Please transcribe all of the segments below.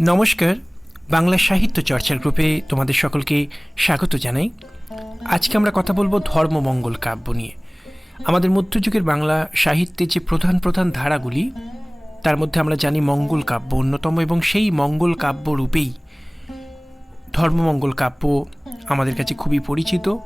নমস্কার, বাংলা সাহিত্য চর্চার গ্রুপে তোমাদের সকলকে স্বাগত জানাই। আজকে আমরা কথা বলব ধর্মমঙ্গল কাব্য নিয়ে। আমাদের মধ্যযুগের বাংলা সাহিত্যে যে প্রধান প্রধান ধারাগুলি, তার মধ্যে আমরা জানি মঙ্গল কাব্য অন্যতম এবং সেই মঙ্গল কাব্য রূপেই ধর্মমঙ্গল কাব্য আমাদের কাছে খুবই পরিচিত।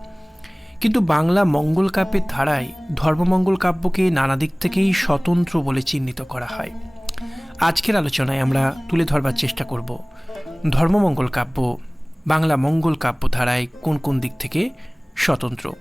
কিন্তু বাংলা মঙ্গল কাব্যের ধারায় ধর্মমঙ্গল কাব্যকে নানা দিক থেকেই স্বতন্ত্র বলে চিহ্নিত করা হয়। আজকের আলোচনায় আমরা তুলে ধরবার চেষ্টা করব ধর্মমঙ্গল কাব্য, বাংলা মঙ্গল কাব্য ধারায় কোন কোন দিক থেকে স্বতন্ত্র।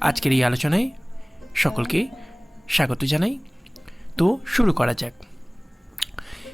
আজকের এই আলোচনায় সকলকে স্বাগত জানাই। তো শুরু করা যাক।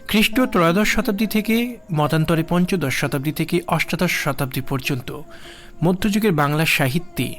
খ্রিস্ট ত্রয়োদশ শতাব্দী থেকে মতান্তরে পঞ্চদশ শতাব্দী থেকে অষ্টাদশ শতাব্দী পর্যন্ত মধ্যযুগের বাংলা সাহিত্যে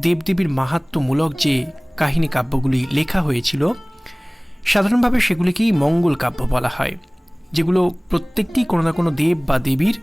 দেবদেবীর মাহাত্ম্যমূলক যে কাহিনী কাব্যগুলি লেখা হয়েছিল সাধারণভাবে সেগুলিকেই মঙ্গল কাব্য বলা হয়, যেগুলো প্রত্যেকটি কোনো না কোনো দেব বা দেবীর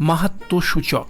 মাহাত্ম সূচক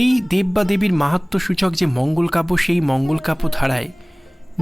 এই দেব বা দেবীর মাহাত্ম সূচক যে মঙ্গল কাব্য, সেই মঙ্গল কাব্য ধারায়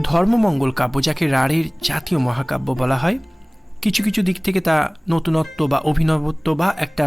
ধর্মমঙ্গল কাব্য, যাকে রাঢ়ের জাতীয় মহাকাব্য বলা হয়, কিছু কিছু দিক থেকে তা নতুনত্ব বা অভিনবত্ব বা একটা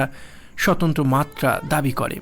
স্বতন্ত্র মাত্রা দাবি করে।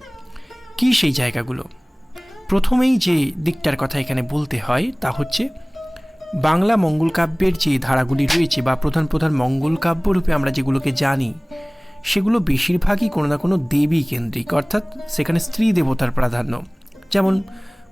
কী সেই জায়গাগুলো? প্রথমেই যে দিকটার কথা এখানে বলতে হয় তা হচ্ছে বাংলা মঙ্গল কাব্যের যে ধারাগুলি রয়েছে বা প্রধান প্রধান মঙ্গল কাব্য রূপে আমরা যেগুলোকে জানি, সেগুলো বেশিরভাগই কোনো না কোনো দেবী কেন্দ্রিক, অর্থাৎ সেখানে স্ত্রী দেবতার প্রাধান্য। যেমন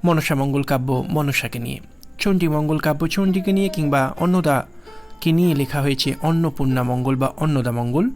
মনসা মঙ্গল কাব্য মনসাকে নিয়ে। চণ্ডী মঙ্গল কাব্য চণ্ডীকে নিয়ে কিংবা অন্নদাকে নিয়ে লেখা হয়েছে অন্নপূর্ণা মঙ্গল বা অন্নদা মঙ্গল।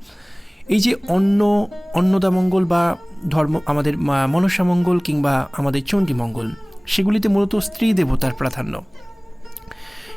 এই যে অন্ন, অন্নদা মঙ্গল বা ধর্ম, আমাদের মনসা মঙ্গল কিংবা আমাদের চণ্ডী মঙ্গল, সেগুলিতে মূলত স্ত্রী দেবতার প্রাধান্য।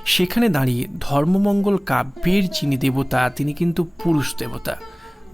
সেখানে দাঁড়িয়ে ধর্মমঙ্গল কাব্যের যিনি দেবতা, তিনি কিন্তু পুরুষ দেবতা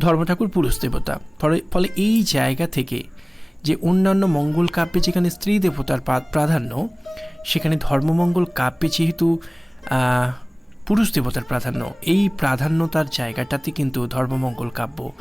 ধর্ম ঠাকুর পুরুষ দেবতা। ফলে এই জায়গা থেকে যে অন্যান্য মঙ্গল কাব্যে যেখানে স্ত্রী দেবতার প্রাধান্য, সেখানে ধর্মমঙ্গল কাব্যে যেহেতু পুরুষ দেবতার প্রাধান্য, এই প্রাধান্যতার জায়গাটাতে কিন্তু ধর্মমঙ্গল কাব্য,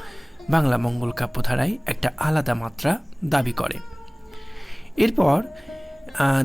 বাংলা মঙ্গল কাব্য ধারায় একটা আলাদা মাত্রা দাবি করে। এরপর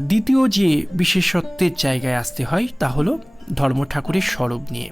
দ্বিতীয় যে বিশেষত্বের জায়গায় আসতে হয় তা হলো ধর্ম ঠাকুরের স্বরূপ নিয়ে।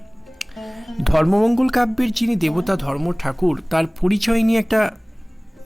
ধর্মমঙ্গল কাব্যের যিনি দেবতা ধর্ম ঠাকুর, তার পরিচয় নিয়ে একটা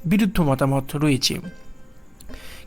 বিরুদ্ধ মতামত রয়েছে।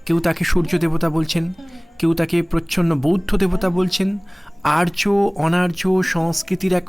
কেউ তাকে সূর্য দেবতা বলছেন, কেউ তাকে প্রচ্ছন্ন বৌদ্ধ দেবতা বলছেন, আর্য, অনার্য সংস্কৃতির এক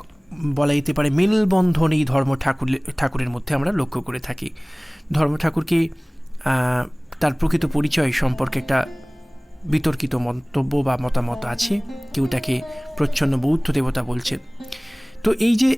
বলা যেতে পারে মেলবন্ধন এই ধর্ম ঠাকুর, ঠাকুরের মধ্যে আমরা লক্ষ্য করে থাকি। ধর্ম ঠাকুরকে তার প্রকৃত পরিচয় সম্পর্কে একটা বিতর্কিত মন্তব্য বা মতামত আছে, কেউ তাকে প্রচ্ছন্ন বৌদ্ধ দেবতা বলছে। তো এই যে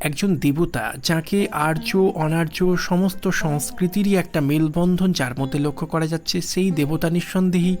একজন দেবতা, যাকে আর্য, অনার্য সমস্ত সংস্কৃতিরই একটা মেলবন্ধন যার মধ্যে লক্ষ্য করা যাচ্ছে, সেই দেবতা নিঃসন্দেহেই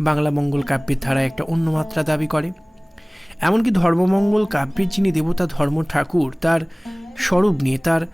বাংলা মঙ্গল কাব্যের ধারায় একটা অন্য মাত্রা দাবি করে। এমনকি ধর্মমঙ্গল কাব্যের যিনি দেবতা ধর্ম ঠাকুর, তার স্বরূপ নিয়ে তার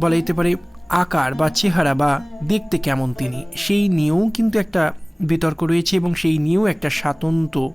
বলা যেতে পারে, আকার বা চেহারা বা দেখতে কেমন তিনি, সেই নিয়েও কিন্তু একটা বিতর্ক রয়েছে এবং সেই নিয়েও একটা স্বাতন্ত্র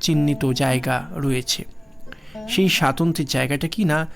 চিহ্নিত জায়গা রয়েছে। সেই স্বাতন্ত্রের জায়গাটা কি না?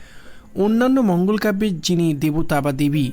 অন্যান্য মঙ্গল কাব্যের যিনি দেবতা বা দেবী,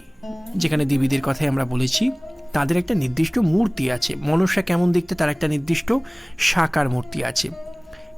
যেখানে দেবীদের কথাই আমরা বলেছি, তাদের একটা নির্দিষ্ট মূর্তি আছে। মনুষ্যা কেমন দেখতে? তার একটা নির্দিষ্ট সাকার মূর্তি আছে।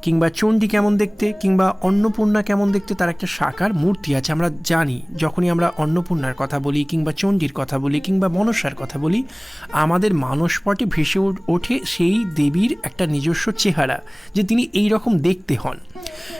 কিংবা চণ্ডী কেমন দেখতে, কিংবা অন্নপূর্ণা কেমন দেখতে, তার একটা সাকার মূর্তি আছে, আমরা জানি। যখনই আমরা অন্নপূর্ণার কথা বলি, কিংবা চণ্ডীর কথা বলি, কিংবা মনসার কথা বলি, আমাদের মানসপটে ভেসে ওঠে সেই দেবীর একটা নিজস্ব চেহারা, যে তিনি এই রকম দেখতে হন।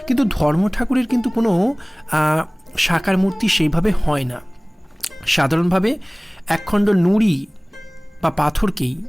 কিন্তু ধর্ম ঠাকুরের কিন্তু কোনো সাকার মূর্তি সেইভাবে হয় না। সাধারণভাবে একখণ্ড নুড়ি বা পাথরকেই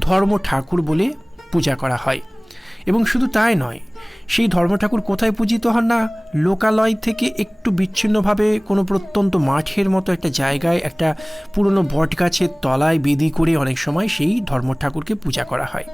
ধর্ম ঠাকুর বলে পূজা করা হয়। এবং শুধু তাই নয়, সেই ধর্ম ঠাকুর কোথায় পূজিত হন না? লোকালয় থেকে একটু বিচ্ছিন্নভাবে কোনো প্রত্যন্ত মাঠের মতো একটা জায়গায় একটা পুরনো বট গাছের তলায় বেদি করে অনেক সময় সেই ধর্ম ঠাকুরকে পূজা করা হয়।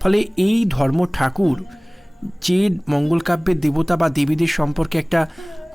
ফলে এই ধর্ম ঠাকুর যে মঙ্গলকাব্যের দেবতা বা দেবীদের সম্পর্কে একটা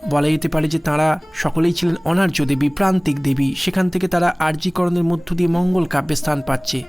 বলা যেতে পারে যে তারা সকলেই ছিলেন অনার্য দেবী, প্রান্তিক দেবী, সেখান থেকে তারা আর্যিকরণের মধ্য দিয়ে মঙ্গল কাব্যে স্থান পাচ্ছে।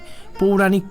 পৌরাণিক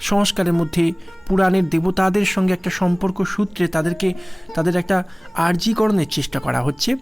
সংস্কারের মধ্যে পুরাণের দেবতাদের সঙ্গে একটা সম্পর্ক সূত্রে তাদেরকে, তাদের একটা আর্যিকরণের চেষ্টা করা হচ্ছে।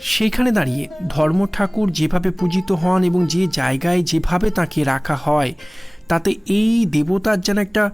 সেখানে দাঁড়িয়ে ধর্ম ঠাকুর যেভাবে পূজিত হন এবং যে জায়গায় যেভাবে তাকে রাখা হয়, তাতে এই দেবতার যেন একটা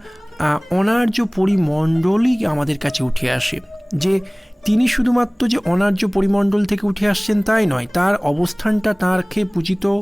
অনার্য পরিমণ্ডলই আমাদের কাছে উঠে আসে। যে তিনি শুধুমাত্র যে অনার্য পরিমণ্ডল থেকে উঠে আসছেন তাই নয়, তার অবস্থানটা তারকে পূজিত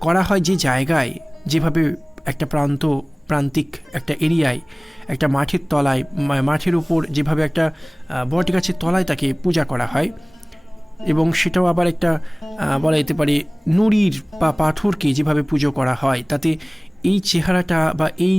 করা হয় যে জায়গায়, যেভাবে একটা প্রান্ত প্রান্তিক একটা এরিয়ায়, একটা মাঠের তলায় মাঠের উপর যেভাবে একটা বট গাছের তলায় তাকে পূজা করা হয়। এবং সেটাও আবার একটা বলা যেতে পারে নুড়ির বা পাথরকে যেভাবে পুজো করা হয়, তাতে এই চেহারাটা বা এই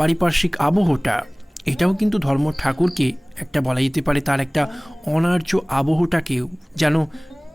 পারিপার্শ্বিক আবহটা, এটাও কিন্তু ধর্ম ঠাকুরকে একটা বলা যেতে পারে তার একটা অনার্য আবহটাকেও যেন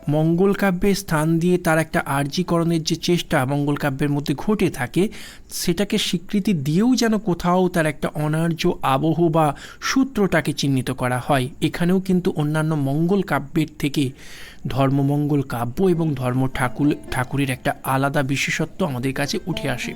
মঙ্গল কাব্যে স্থান দিয়ে তার একটা আর্যীকরণের যে চেষ্টা মঙ্গল কাব্যের মধ্যে ঘটে থাকে, সেটাকে স্বীকৃতি দিয়েও যেন কোথাও তার একটা অনার্য আবহ বা সূত্রটাকে চিহ্নিত করা হয়। এখানেও কিন্তু অন্যান্য মঙ্গল কাব্যের থেকে ধর্মমঙ্গল কাব্য এবং ধর্ম ঠাকুর, ঠাকুরের একটা আলাদা বিশেষত্ব আমাদের কাছে উঠে আসে।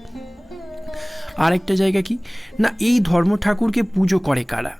আরেকটা জায়গা কি? না, এই ধর্ম ঠাকুরকে পুজো করে কারা?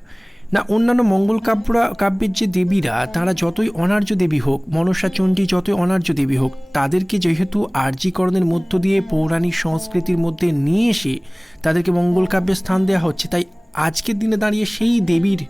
না, অন্যান্য মঙ্গল কাব্যরা কাব্যের যে দেবীরা, তারা যতই অনার্য দেবী হোক মনসা চণ্ডী যতই অনার্য দেবী হোক, তাদেরকে যেহেতু আর্যীকরণের মধ্য দিয়ে পৌরাণিক সংস্কৃতির মধ্যে নিয়ে এসে তাদেরকে মঙ্গল কাব্যে স্থান দেওয়া হচ্ছে, তাই আজকের দিনে দাঁড়িয়ে সেই দেবীর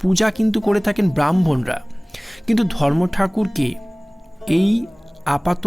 পূজা কিন্তু করে থাকেন ব্রাহ্মণরা। কিন্তু ধর্ম ঠাকুরকে এই আপাত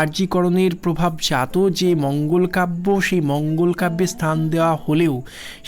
আর্যীকরণের প্রভাবজাত যে মঙ্গল কাব্য, সেই মঙ্গল কাব্যে স্থান দেওয়া হলেও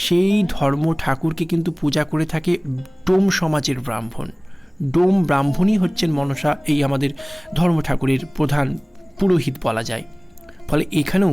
সেই ধর্ম ঠাকুরকে কিন্তু পূজা করে থাকে ডোম সমাজের ব্রাহ্মণ। ডোম ব্রাহ্মণই হচ্ছেন মনসা এই আমাদের ধর্ম ঠাকুরের প্রধান পুরোহিত বলা যায়। ফলে এখানেও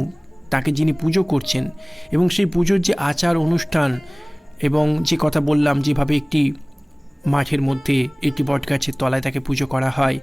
তাকে যিনি পুজো করছেন এবং সেই পুজোর যে আচার অনুষ্ঠান এবং যে কথা বললাম, যেভাবে একটি মাঠের মধ্যে একটি বটগাছের তলায় তাকে পুজো করা হয়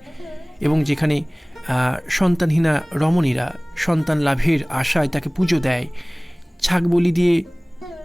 এবং যেখানে সন্তানহীনা রমণীরা সন্তান লাভের আশায় তাকে পুজো দেয়, ছাগ বলি দিয়ে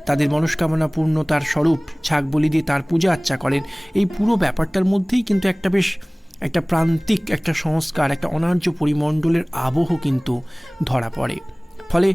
তাদের মনস্কামনা পূর্ণতার স্বরূপ ছাগ বলি দিয়ে তার পূজা আর্চা করেন। এই পুরো ব্যাপারটার মধ্যেই কিন্তু একটা বেশ, একটা প্রান্তিক, একটা সংস্কার, একটা অনার্য পরিমণ্ডলের আবহ কিন্তু ধরা পড়ে। ফলে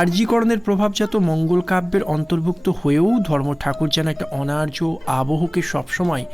আর্যীকরণের প্রভাবজাত মঙ্গল কাব্যের অন্তর্ভুক্ত হয়েও ধর্ম ঠাকুর যেন একটা অনার্য আবহকে সবসময়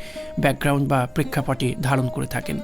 ব্যাকগ্রাউন্ড বা প্রেক্ষাপটে ধারণ করে থাকেন।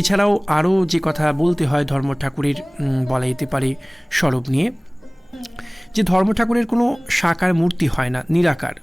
এছাড়াও আরও যে কথা বলতে হয় ধর্ম ঠাকুরের বলা যেতে পারে স্বরূপ নিয়ে, যে ধর্ম ঠাকুরের কোনো সাকার মূর্তি হয় না, নিরাকার,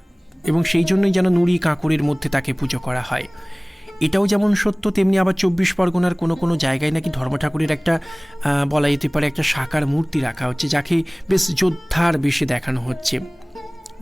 এবং সেই জন্যই যেন নুড়ি কাঁকুরের মধ্যে তাকে পুজো করা হয়। এটাও যেমন সত্য, তেমনি আবার চব্বিশ পরগনার কোনো কোনো জায়গায় নাকি ধর্ম ঠাকুরের একটা বলা যেতে পারে একটা সাকার মূর্তি রাখা হচ্ছে, যাকে বেশ যোদ্ধার বেশে দেখানো হচ্ছে।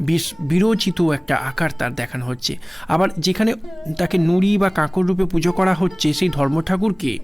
বেশ, বিরোচিত একটা আকার তার দেখানো হচ্ছে। আবার যেখানে তাকে নুড়ি বা কাঁকর রূপে পুজো করা হচ্ছে, সেই ধর্ম ঠাকুরকে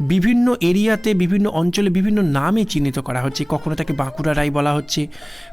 বিভিন্ন এরিয়াতে, বিভিন্ন অঞ্চলে, বিভিন্ন নামে চিহ্নিত করা হচ্ছে। কখনো তাকে বাঁকুড়া রাই বলা হচ্ছে,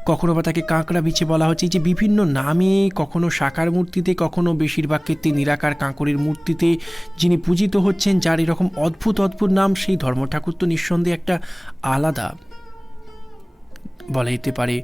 কখনো বা তাকে কাঁকড়া বিছে বলা হচ্ছে। যে বিভিন্ন নামে, কখনো সাকার মূর্তিতে, কখনো বেশিরভাগ ক্ষেত্রে নিরাকার কাঁকরের মূর্তিতে যিনি পূজিত হচ্ছেন, যার এরকম অদ্ভুত অদ্ভুত নাম, সেই ধর্ম ঠাকুর তো নিঃসন্দেহে একটা আলাদা বলা যেতে পারে।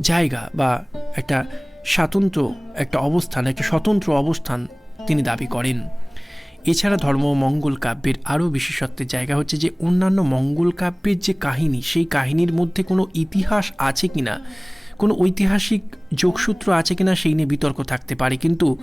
জায়গা বা একটা স্বাতন্ত্র একটা অবস্থান, একটা স্বতন্ত্র অবস্থান তিনি দাবি করেন। এছাড়া ধর্ম মঙ্গল কাব্যের আরও বিশেষত্বের জায়গা হচ্ছে যে, অন্যান্য মঙ্গল কাব্যের যে কাহিনী, সেই কাহিনীর মধ্যে কোনো ইতিহাস আছে কি না কোনো ঐতিহাসিক যোগসূত্র আছে কি না সেই নিয়ে বিতর্ক থাকতে পারে। কিন্তু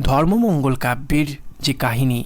ধর্মমঙ্গল কাব্যের যে কাহিনী,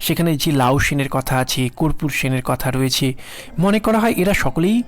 সেখানে যে লাউ সেনের কথা আছে, কর্পূর সেনের কথা রয়েছে, মনে করা হয় এরা সকলেই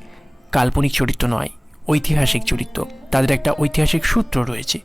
কাল্পনিক চরিত্র নয়। ঐতিহাসিক চরিত্র। তাদের একটা ঐতিহাসিক সূত্র রয়েছে।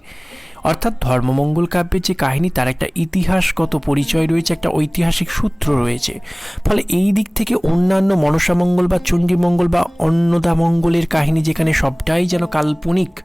অর্থাৎ ধর্মমঙ্গল কাব্যের যে কাহিনী, তার একটা ইতিহাসগত পরিচয় রয়েছে, একটা ঐতিহাসিক সূত্র রয়েছে। ফলে এই দিক থেকে অন্যান্য মনসামঙ্গল বা চণ্ডীমঙ্গল বা অন্নদামঙ্গলের কাহিনী যেখানে সবটাই যেন কাল্পনিক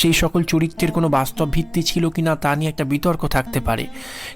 সেই সকল চরিত্রের কোনো বাস্তব ভিত্তি ছিল কি না তা নিয়ে একটা বিতর্ক থাকতে পারে।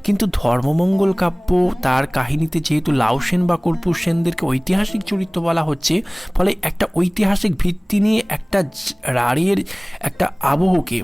কিন্তু ধর্মমঙ্গল কাব্য, তার কাহিনীতে যেহেতু লাউসেন বা কর্পূর সেনদেরকে ঐতিহাসিক চরিত্র বলা হচ্ছে, ফলে একটা ঐতিহাসিক ভিত্তি নিয়ে একটা রাড়ির একটা আবহকে,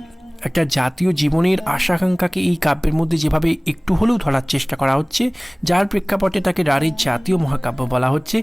একটা জাতীয় জীবনের আশাকাঙ্ক্ষাকে এই কাব্যের মধ্যে যেভাবে একটু হলেও ধরার চেষ্টা করা হচ্ছে, যার প্রেক্ষাপটে তাকে রাড়ির জাতীয় মহাকাব্য বলা হচ্ছে,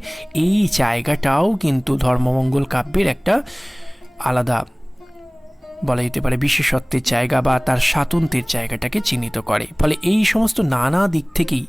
এই জায়গাটাও কিন্তু ধর্মমঙ্গল কাব্যের একটা আলাদা বলা যেতে পারে বিশেষত্বের জায়গা বা তার স্বাতন্ত্র্যের জায়গাটাকে চিহ্নিত করে। ফলে এই সমস্ত নানা দিক থেকেই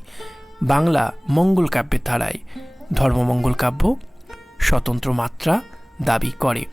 বাংলা মঙ্গল কাব্যের ধারায় ধর্মমঙ্গল কাব্য স্বতন্ত্র মাত্রা দাবি করে।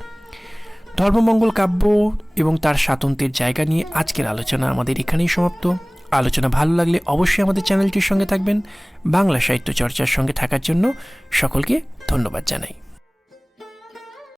ধর্মমঙ্গল কাব্য এবং তার স্বাতন্ত্র্যের জায়গা নিয়ে আজকের আলোচনা আমাদের এখানেই সমাপ্ত। আলোচনা ভালো লাগলে অবশ্যই আমাদের চ্যানেলটির সঙ্গে থাকবেন। বাংলা সাহিত্য চর্চার সঙ্গে থাকার জন্য সকলকে ধন্যবাদ জানাই।